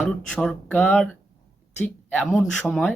ভারত সরকার ঠিক এমন সময়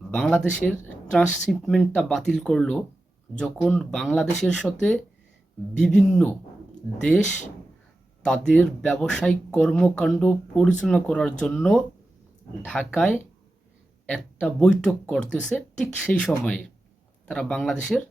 বাংলাদেশের ট্রান্সশিপমেন্টটা বাতিল করল, যখন বাংলাদেশের সাথে বিভিন্ন দেশ তাদের ব্যবসায়িক কর্মকাণ্ড পরিচালনা করার জন্য ঢাকায় একটা বৈঠক করতেছে ঠিক সেই সময়ে। তারা বাংলাদেশের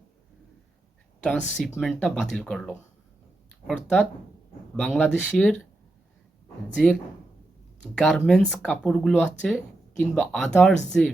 ট্রান্সশিপমেন্টটা বাতিল করল। অর্থাৎ বাংলাদেশের যে গার্মেন্টস কাপড়গুলো আছে, কিংবা আদার্স যে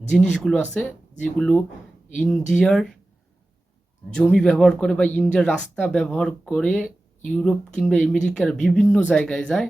জিনিসগুলো আছে, যেগুলো ইন্ডিয়ার জমি ব্যবহার করে বা ইন্ডিয়ার রাস্তা ব্যবহার করে ইউরোপ কিংবা আমেরিকার বিভিন্ন জায়গায় যায়,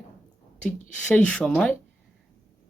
ঠিক সেই সময়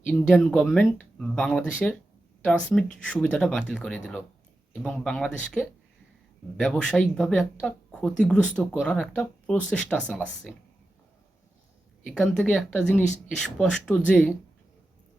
ইন্ডিয়ান গভর্নমেন্ট বাংলাদেশের ট্রান্সমিট সুবিধাটা বাতিল করে দিল এবং বাংলাদেশকে ব্যবসায়িকভাবে একটা ক্ষতিগ্রস্ত করার একটা প্রচেষ্টা চালাচ্ছে। এখান থেকে একটা জিনিস স্পষ্ট যে,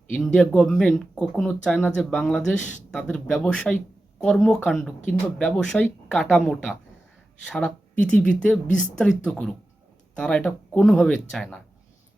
ইন্ডিয়া গভর্নমেন্ট কখনো চায় না যে বাংলাদেশ তাদের ব্যবসায়িক কর্মকাণ্ড কিংবা ব্যবসায়িক কাটামোটা সারা পৃথিবীতে বিস্তারিত করুক। তারা এটা কোনোভাবে চায় না।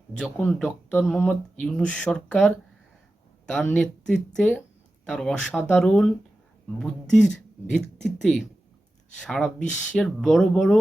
যখন ডক্টর মোহাম্মদ ইউনুস সরকার তার নেতৃত্বে তার অসাধারণ বুদ্ধির ভিত্তিতে সারা বিশ্বের বড় বড়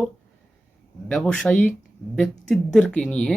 ব্যবসায়িক ব্যক্তিত্বদেরকে নিয়ে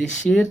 দেশের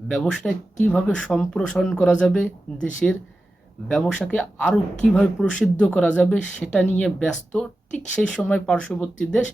ব্যবসাটা কীভাবে সম্প্রসারণ করা যাবে, দেশের ব্যবসাকে আরও কীভাবে প্রসিদ্ধ করা যাবে সেটা নিয়ে ব্যস্ত, ঠিক সেই সময় পার্শ্ববর্তী দেশ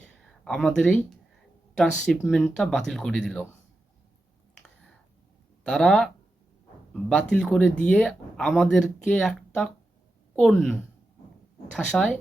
আমাদের এই ট্রান্সশিপমেন্টটা বাতিল করে দিল। তারা বাতিল করে দিয়ে আমাদেরকে একটা কোন ঠাসায়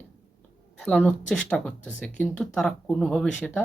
ফেলানোর চেষ্টা করতেছে, কিন্তু তারা কোনোভাবে সেটা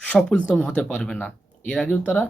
সফলতম হতে পারবে না। এর আগেও তারা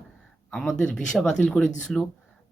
আমাদের ভিসা বাতিল করে দিছিল।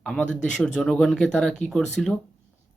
আমাদের দেশের জনগণকে তারা কি করছিল?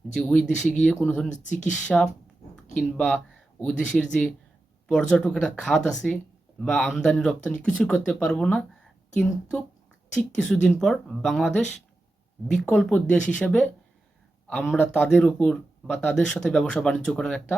যে ওই দেশে গিয়ে কোনো ধরনের চিকিৎসা কিংবা ওই দেশের যে পর্যটক একটা খাত আছে বা আমদানি, রপ্তানি কিছুই করতে পারব না। কিন্তু ঠিক কিছুদিন পর বাংলাদেশ বিকল্প দেশ হিসেবে আমরা তাদের উপর বা তাদের সাথে ব্যবসা বাণিজ্য করার একটা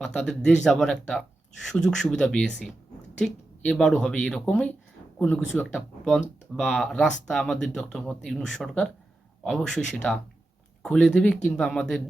বা তাদের দেশ যাবার একটা সুযোগ সুবিধা পেয়েছি। ঠিক এবারও হবে এরকমই। কোনো কিছু একটা পন্থ বা রাস্তা আমাদের ডক্টর মোহাম্মদ ইউনুস সরকার অবশ্যই সেটা খুলে দেবে কিংবা আমাদের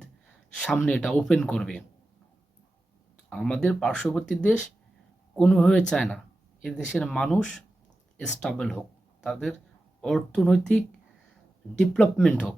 সামনে এটা ওপেন করবে। আমাদের পার্শ্ববর্তী দেশ কোনোভাবে চায় না, এ দেশের মানুষ স্টাবল হোক, তাদের অর্থনৈতিক ডেভেলপমেন্ট হোক।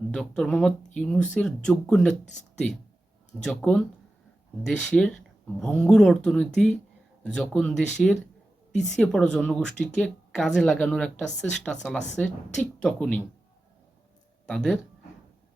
ডক্টর মোহাম্মদ ইউনুসের যোগ্য নেতৃত্বে যখন দেশের ভঙ্গুর অর্থনীতি, যখন দেশের পিছিয়ে পড়া জনগোষ্ঠীকে কাজে লাগানোর একটা চেষ্টা চালাচ্ছে ঠিক তখনই। তাদের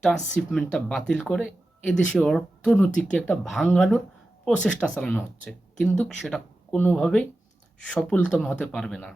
ট্রান্সশিপমেন্টটা বাতিল করে এদেশে অর্থনীতিকে একটা ভাঙানোর প্রচেষ্টা চালানো হচ্ছে। কিন্তু সেটা কোনোভাবেই সফলতম হতে পারবে না।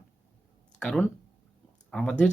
কারণ আমাদের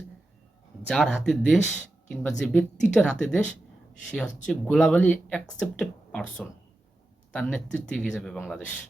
যার হাতে দেশ কিংবা যে ব্যক্তিটার হাতে দেশ, সে হচ্ছে গোলাবালি অ্যাকসেপ্টেড পারসন তার নেতৃত্বে এগিয়ে যাবে বাংলাদেশ।